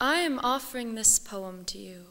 I am offering this poem to you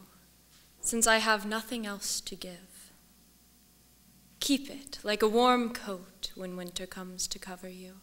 since I have nothing else to give. Keep it like a warm coat when winter comes to cover you,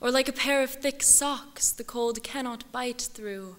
or like a pair of thick socks the cold cannot bite through.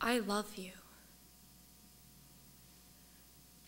I love you.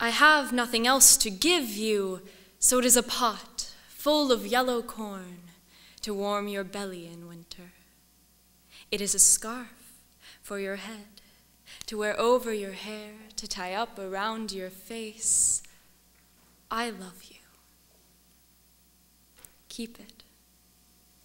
I have nothing else to give you, so it is a pot full of yellow corn to warm your belly in winter. It is a scarf for your head to wear over your hair, to tie up around your face. I love you. Keep it.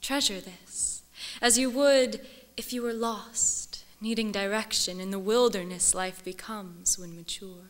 Treasure this, as you would if you were lost, needing direction in the wilderness life becomes when mature.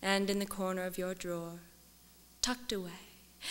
And in the corner of your drawer, tucked away,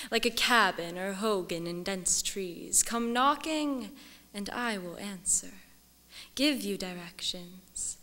like a cabin or hogan in dense trees, come knocking, and I will answer, give you directions,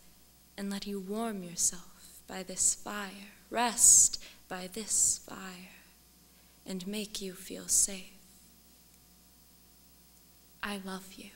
and let you warm yourself by this fire, rest by this fire, and make you feel safe. I love you.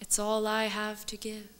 It's all I have to give,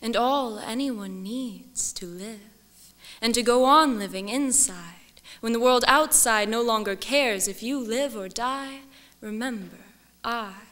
and all anyone needs to live, and to go on living inside. When the world outside no longer cares if you live or die, remember, I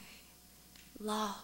love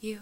you.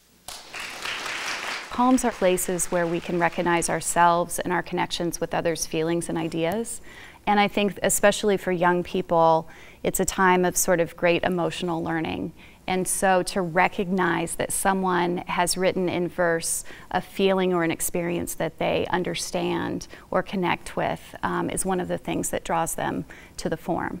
Poems are places where we can recognize ourselves and our connections with others' feelings and ideas. And I think, especially for young people, it's a time of sort of great emotional learning. And so to recognize that someone has written in verse a feeling or an experience that they understand or connect with um, is one of the things that draws them to the form.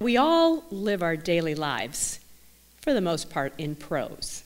We all live our daily lives, for the most part, in prose.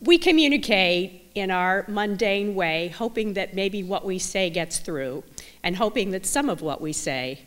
We communicate in our mundane way, hoping that maybe what we say gets through, and hoping that some of what we say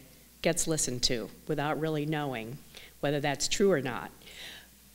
gets listened to without really knowing whether that's true or not.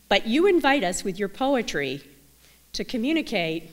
But you invite us with your poetry to communicate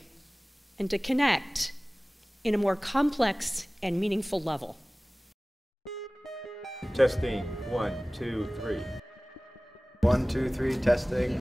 and to connect in a more complex and meaningful level. Testing. One, two, three. One, two, three, testing.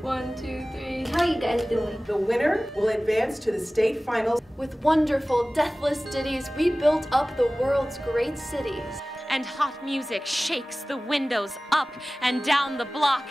One, two, three. How you guys doing? The winner will advance to the state finals. With wonderful, deathless ditties, we built up the world's great cities. And hot music shakes the windows up and down the block.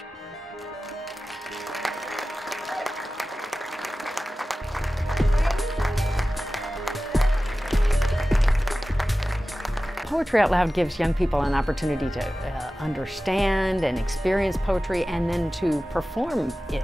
Poetry Out Loud gives young people an opportunity to uh, understand and experience poetry and then to perform it.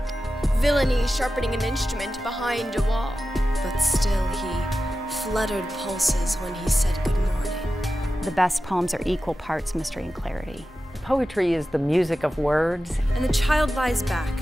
Villainy sharpening an instrument behind a wall. But still he fluttered pulses when he said good morning. The best poems are equal parts mystery and clarity. Poetry is the music of words. And the child lies back,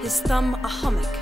his thumb a hummock,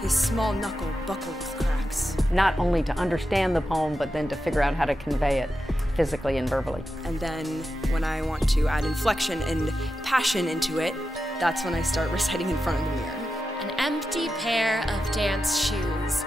his small knuckle buckled with cracks. Not only to understand the poem, but then to figure out how to convey it physically and verbally. And then when I want to add inflection and passion into it, that's when I start reciting in front of the mirror. An empty pair of dance shoes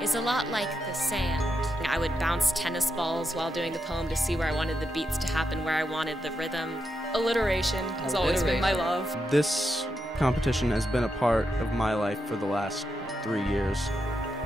is a lot like the sand. I would bounce tennis balls while doing the poem to see where I wanted the beats to happen, where I wanted the rhythm. Alliteration has always been my love. This competition has been a part of my life for the last three years.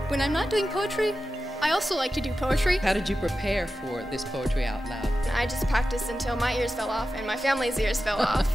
When I'm not doing poetry, I also like to do poetry. How did you prepare for this Poetry Out Loud? I just practiced until my ears fell off and my family's ears fell off.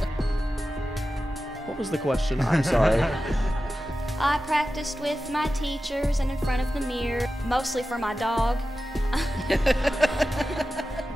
What was the question? I'm sorry. I practiced with my teachers and in front of the mirror, mostly for my dog.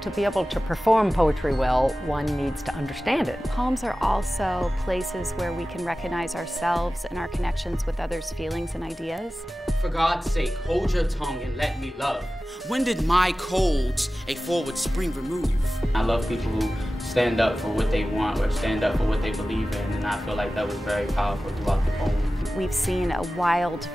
to be able to perform poetry well, one needs to understand it. Poems are also places where we can recognize ourselves and our connections with others' feelings and ideas. For God's sake, hold your tongue and let me love. When did my colds a forward spring remove? I love people who stand up for what they want or stand up for what they believe in, and I feel like that was very powerful throughout the poem. We've seen a wild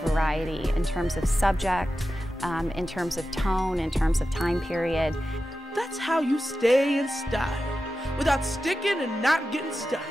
variety in terms of subject, um, in terms of tone, in terms of time period. That's how you stay in style, without sticking and not getting stuck.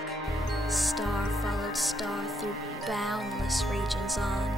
Star followed star through boundless regions on.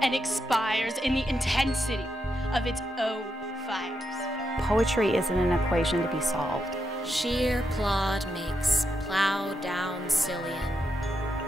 And expires in the intensity of its own fires. Poetry isn't an equation to be solved. Sheer plod makes plow down sillion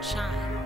chime.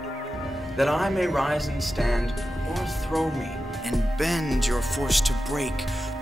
That I may rise and stand, o'erthrow me, and bend you're forced to break,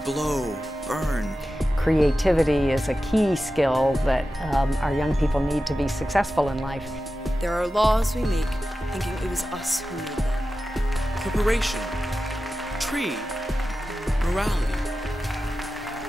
blow, burn. Creativity is a key skill that um, our young people need to be successful in life. There are laws we make thinking it was us who made them. Corporation, tree, morality.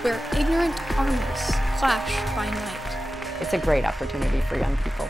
Where ignorant armies clash by night. It's a great opportunity for young people.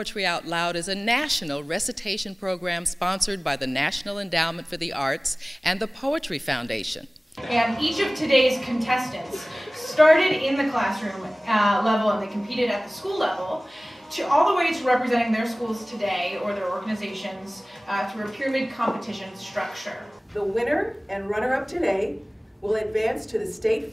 Poetry Out Loud is a national recitation program sponsored by the National Endowment for the Arts and the Poetry Foundation. And each of today's contestants started in the classroom uh, level and they competed at the school level to all the way to representing their schools today or their organizations uh, through a pyramid competition structure. The winner and runner-up today will advance to the state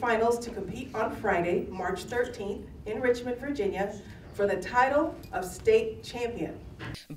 finals to compete on Friday, March 13th in Richmond, Virginia for the title of state champion.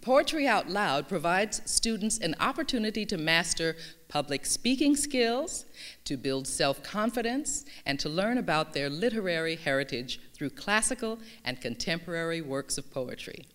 Poetry Out Loud provides students an opportunity to master public speaking skills, to build self confidence, and to learn about their literary heritage through classical and contemporary works of poetry.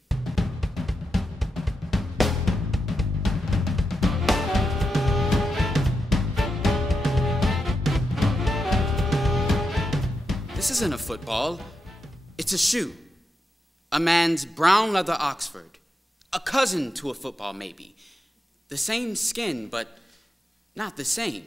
This isn't a football, it's a shoe. A man's brown leather Oxford. A cousin to a football, maybe. The same skin, but not the same.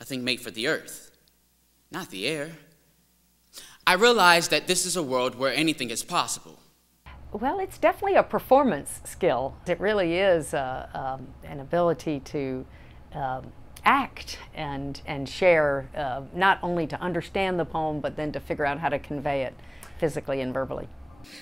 A thing made for the earth, not the air. I realize that this is a world where anything is possible. Well, it's definitely a performance skill. It really is uh, um, an ability to um, act and, and share, uh, not only to understand the poem, but then to figure out how to convey it physically and verbally.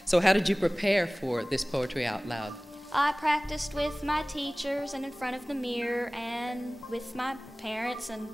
So, how did you prepare for this Poetry Out Loud? I practiced with my teachers and in front of the mirror and with my parents and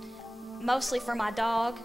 mostly for my dog.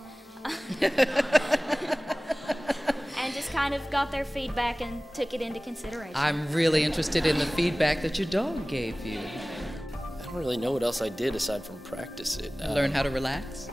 and just kind of got their feedback and took it into consideration. I'm really interested in the feedback that your dog gave you. I don't really know what else I did aside from practice it. Um, Learn how to relax?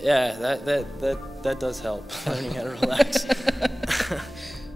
Yeah, that, that, that, that does help, learning how to relax.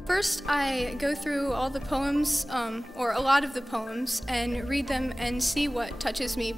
First, I go through all the poems, um, or a lot of the poems, and read them and see what touches me